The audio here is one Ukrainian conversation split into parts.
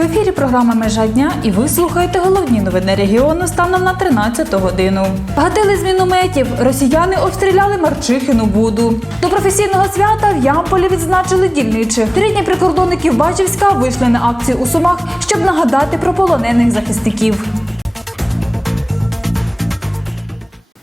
В ефірі програма Межа дня і ви слухаєте головні новини регіону станом на 13 годину. Гатили з мінометів. Росіяни обстріляли Марчихину Буду. До професійного свята в Ямполі відзначили дільничих. Рідні прикордонників Бачівська вийшли на акцію у Сумах, щоб нагадати про полонених захисників.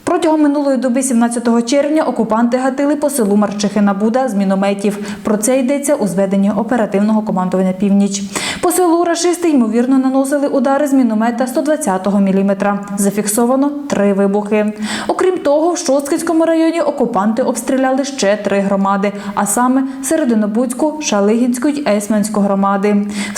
Протягом минулої доби, 17 червня, окупанти гатили по селу Марчихина Буда з мінометів. Про це йдеться у зведенні оперативного командування Північ. По селу рашисти ймовірно наносили удари з міномета 120-го мм. Зафіксовано три вибухи. Окрім того, в Шосткинському районі окупанти обстріляли ще три громади, а саме Серединобудську, Шалигінську й Есменську громади. В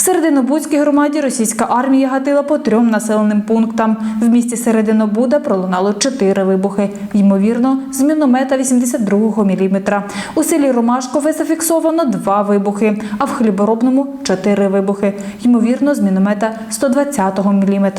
Серединобудській громаді російська армія гатила по трьом населеним пунктам. В місті Серединобуда пролунало чотири вибухи, ймовірно, з міномета 82-го мм. У селі Ромашкове зафіксовано два вибухи, а в хліборобному чотири вибухи, ймовірно, з міномета 120-го мм.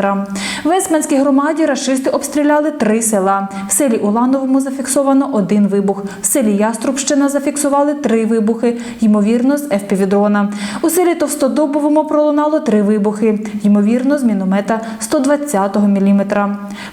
В Есменській громаді рашисти обстріляли три села. В селі Улановому зафіксовано один вибух. В селі Яструбщина зафіксували три вибухи, ймовірно, з ФПВ-дрона. У селі Товстодобовому пролунало три вибухи, ймовірно, з міномета 120-го мм.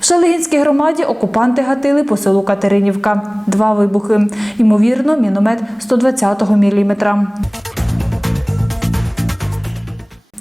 В Шалигінській громаді окупанти гатили по селу Катеринівка. Два вибухи, ймовірно, міномет 120-го мм.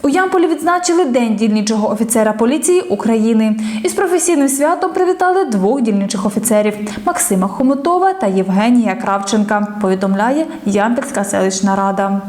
У Ямполі відзначили День дільничого офіцера поліції України. Із професійним святом привітали двох дільничих офіцерів Максима Хомутова та Євгенія Кравченка. Повідомляє Ямпільська селищна рада.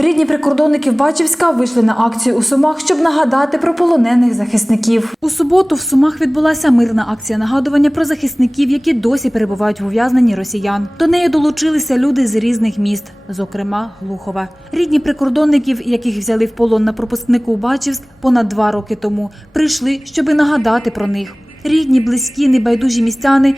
Рідні прикордонників Бачівська вийшли на акцію у Сумах, щоб нагадати про полонених захисників. У суботу в Сумах відбулася мирна акція нагадування про захисників, які досі перебувають в ув'язненні росіян. До неї долучилися люди з різних міст, зокрема Глухова. Рідні прикордонників, яких взяли в полон на пропускнику Бачівськ понад два роки тому, прийшли, щоби нагадати про них. Рідні, близькі, небайдужі містяни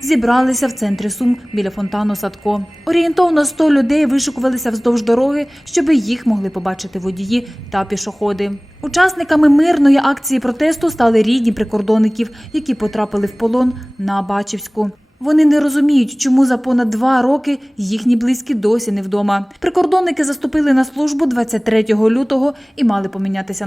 зібралися в центрі Сум біля фонтану Садко. Орієнтовно 100 людей вишукувалися вздовж дороги, щоби їх могли побачити водії та пішоходи. Учасниками мирної акції протесту стали рідні прикордонників, які потрапили в полон на Бачівську. Вони не розуміють, чому за понад два роки їхні близькі досі не вдома. Прикордонники заступили на службу 23 лютого і мали помінятися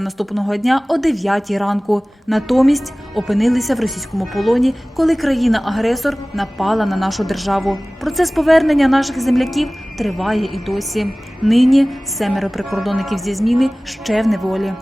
наступного дня о 9 ранку. Натомість опинилися в російському полоні, коли країна-агресор напала на нашу державу. Процес повернення наших земляків триває і досі. Нині семеро прикордонників зі зміни ще в неволі.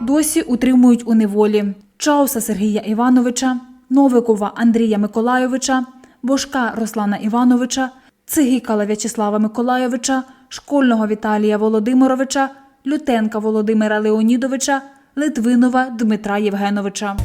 Досі утримують у неволі Чауса Сергія Івановича, Новикова Андрія Миколайовича. Бошка Руслана Івановича, Цигикала В'ячеслава Миколайовича, Школьного Віталія Володимировича, Лютенка Володимира Леонідовича, Литвинова Дмитра Євгеновича.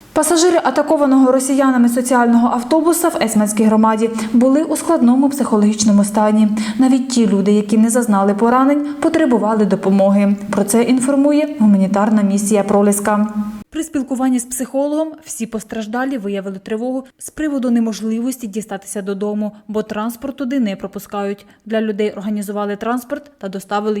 Пасажири атакованого росіянами соціального автобуса в Есменській громаді були у складному психологічному стані. Навіть ті люди, які не зазнали поранень, потребували допомоги. Про це інформує гуманітарна місія Проліска. При спілкуванні з психологом всі постраждалі виявили тривогу з приводу неможливості дістатися додому, бо транспорт туди не пропускають. Для людей організували транспорт та доставили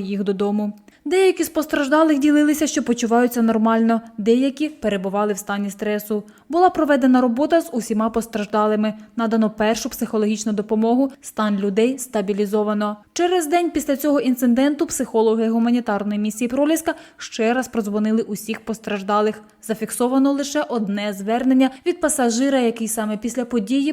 їх додому. Деякі з постраждалих ділилися, що почуваються нормально, деякі перебували в стані стресу. Була проведена робота з усіма постраждалими, надано першу психологічну допомогу, стан людей стабілізовано. Через день після цього інциденту психологи гуманітарної місії Проліска ще раз продзвонили усіх постраждалих. Зафіксовано лише одне звернення від пасажира, який саме після події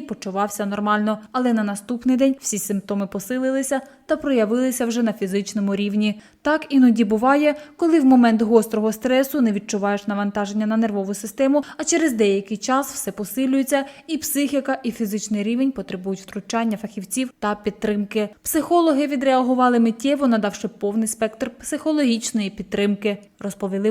почувався нормально, але на наступний день всі симптоми посилилися та проявилися вже на фізичному рівні. Так іноді буває, коли в момент гострого стресу не відчуваєш навантаження на нервову систему, а через деякий час все посилюється, і психіка, і фізичний рівень потребують втручання фахівців та підтримки. Психологи відреагували миттєво, надавши повний спектр психологічної підтримки, розповіли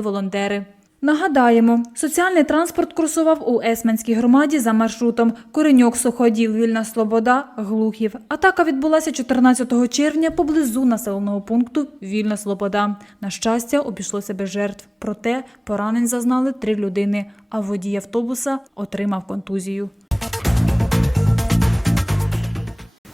волонтери. Нагадаємо, соціальний транспорт курсував у Есменській громаді за маршрутом Кореньок Суходіл, Вільна Слобода, Глухів. Атака відбулася 14 червня поблизу населеного пункту Вільна Слобода. На щастя, обійшлося без жертв. Проте поранень зазнали три людини, а водій автобуса отримав контузію.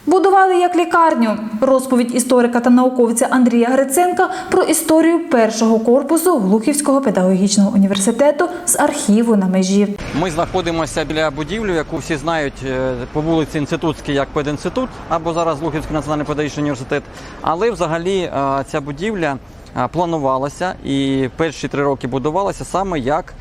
Будували як лікарню. Розповідь історика та науковця Андрія Гриценка про історію першого корпусу Глухівського педагогічного університету з архіву на межі. Ми знаходимося біля будівлі, яку всі знають е, по вулиці Інститутській як пединститут, або зараз Лухівський національний педагогічний університет. Але взагалі е, ця будівля е, планувалася і перші три роки будувалася саме як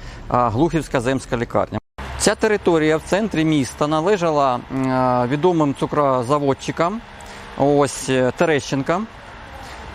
Глухівська земська лікарня. Ця територія в центрі міста належала е, відомим цукрозаводчикам, ось е, Терещенкам.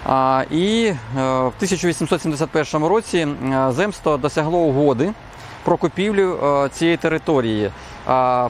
А, І е, в 1871 році земство досягло угоди про купівлю цієї території.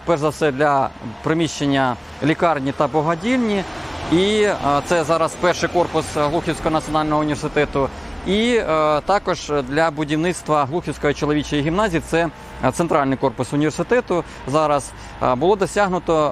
Перш за все для приміщення лікарні та богадільні. І це зараз перший корпус Глухівського національного університету. І також для будівництва Глухівської чоловічої гімназії це центральний корпус університету. Зараз е, було досягнуто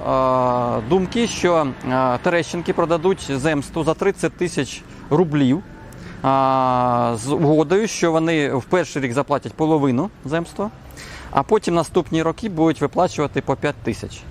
е, думки, що е, Терещенки продадуть земству за 30 тисяч рублів з угодою, що вони в перший рік заплатять половину земства, а потім наступні роки будуть виплачувати по 5 тисяч.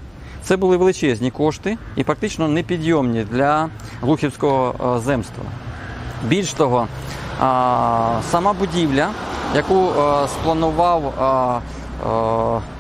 Це були величезні кошти і практично непідйомні для глухівського е, земства. Більш того, сама будівля, яку е, спланував е, е,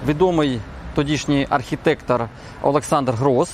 відомий тодішній архітектор Олександр Грос,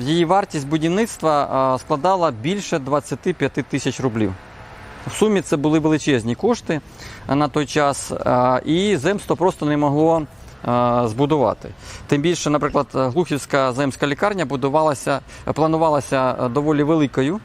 її вартість будівництва складала більше 25 тисяч рублів. В сумі це були величезні кошти на той час, і земство просто не могло збудувати. Тим більше, наприклад, Глухівська земська лікарня будувалася, планувалася доволі великою.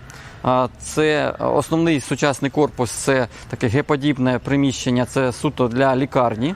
Це основний сучасний корпус, це таке геподібне приміщення, це суто для лікарні.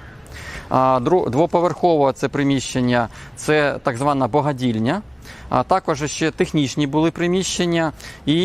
Двоповерхове це приміщення, це так звана богадільня. А також ще технічні були приміщення, і,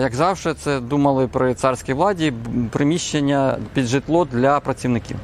як завжди, це думали при царській владі приміщення під житло для працівників.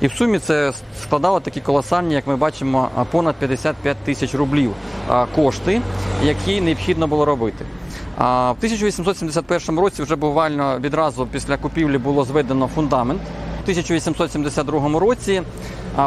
І в сумі це складало такі колосальні, як ми бачимо, понад 55 тисяч рублів кошти, які необхідно було робити. В 1871 році вже буквально відразу після купівлі було зведено фундамент. У 1872 році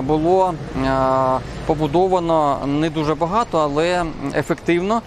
було побудовано не дуже багато, але ефективно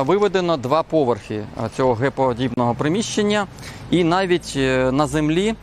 виведено два поверхи цього геподібного приміщення, і навіть е, на землі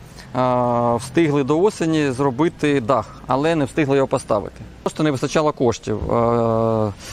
встигли до осені зробити дах, але не встигли його поставити. Просто не вистачало коштів.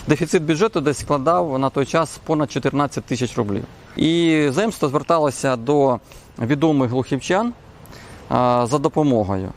Дефіцит бюджету десь складав на той час понад 14 тисяч рублів. І земство зверталося до відомих глухівчан за допомогою.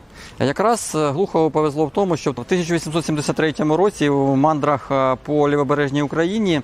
Якраз е, Глухову повезло в тому, що в 1873 році у мандрах е, по лівобережній Україні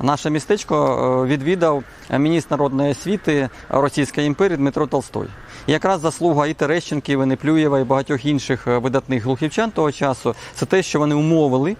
наше містечко е, відвідав міністр народної освіти Російської імперії Дмитро Толстой. І якраз заслуга і Терещенків, і Неплюєва, і багатьох інших е, видатних глухівчан того часу це те, що вони умовили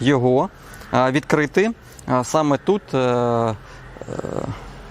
його е, відкрити е, саме тут е, е,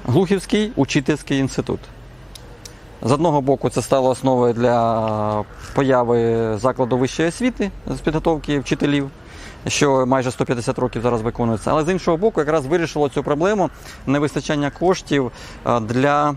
Глухівський учительський інститут. З одного боку, це стало основою для появи закладу вищої освіти з підготовки вчителів, що майже 150 років зараз виконується. Але з іншого боку, якраз вирішило цю проблему невистачання коштів для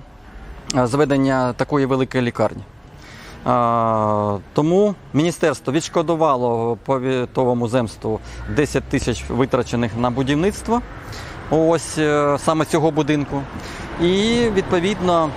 зведення такої великої лікарні. Тому міністерство відшкодувало повітовому земству 10 тисяч витрачених на будівництво ось е, саме цього будинку. І відповідно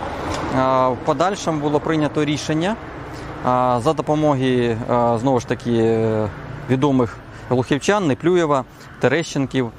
в подальшому було прийнято рішення за допомоги знову ж таки е, відомих глухівчан, Неплюєва, Терещенків,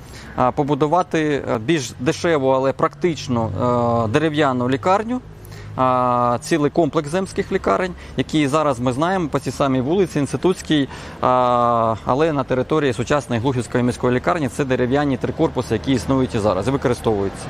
побудувати е, більш дешеву, але практичну е, дерев'яну лікарню. Цілий комплекс земських лікарень, які зараз ми знаємо по цій самій вулиці Інститутській, але на території сучасної Глухівської міської лікарні це дерев'яні три корпуси, які існують і зараз і використовуються.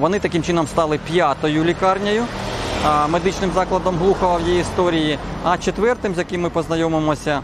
Вони таким чином стали п'ятою лікарнею, медичним закладом Глухова в її історії. А четвертим, з яким ми познайомимося,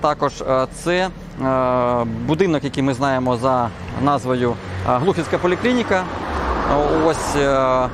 також це будинок, який ми знаємо за назвою Глухівська поліклініка. Ось е,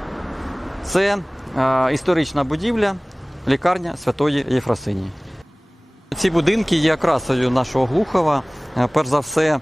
це е, історична будівля, лікарня Святої Єфросинії. Ці будинки є окрасою нашого Глухова. Е, Перш за все, е,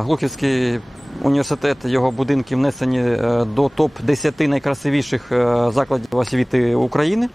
Глухівський університет, його будинки внесені е, до топ-10 найкрасивіших е, закладів освіти України.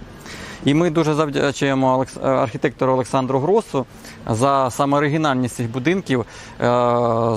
І ми дуже завдячуємо е, архітектору Олександру Гросу за саме оригінальність цих будинків.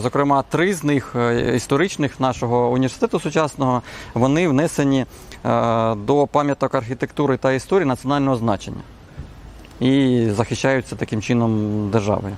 Зокрема, три з них історичних нашого університету сучасного вони внесені до пам'яток архітектури та історії національного значення і захищаються таким чином державою.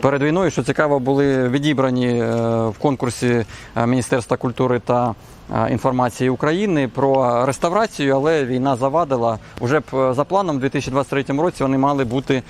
Перед війною, що цікаво, були відібрані е, в конкурсі е, Міністерства культури та е, інформації України про реставрацію, але війна завадила. Уже б за планом у 2023 році вони мали бути,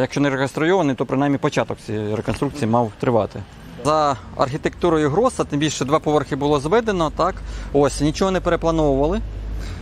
якщо не реконструйовані, то принаймні початок цієї реконструкції мав тривати. За архітектурою Гроса, тим більше два поверхи було зведено, так ось нічого не переплановували.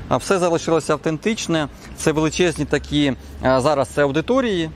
А Все залишилося автентичне. Це величезні такі зараз це аудиторії.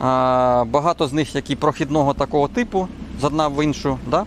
Багато з них які прохідного такого типу з одна в іншу. Да?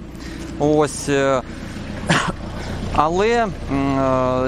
Ось. е, Але е,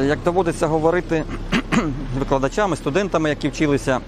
як доводиться говорити викладачами, студентами, які вчилися,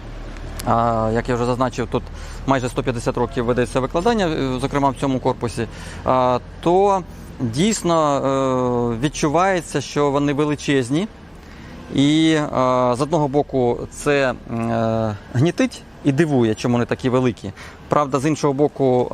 як я вже зазначив, тут майже 150 років ведеться викладання, е, зокрема в цьому корпусі, то дійсно відчувається, що вони величезні. І з одного боку це гнітить і дивує, чому вони такі великі. Правда, з іншого боку,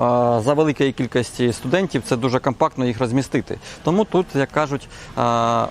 за великої кількості студентів це дуже компактно їх розмістити. Тому тут, як кажуть,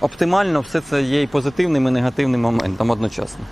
оптимально все це є і позитивним, і негативним моментом одночасно.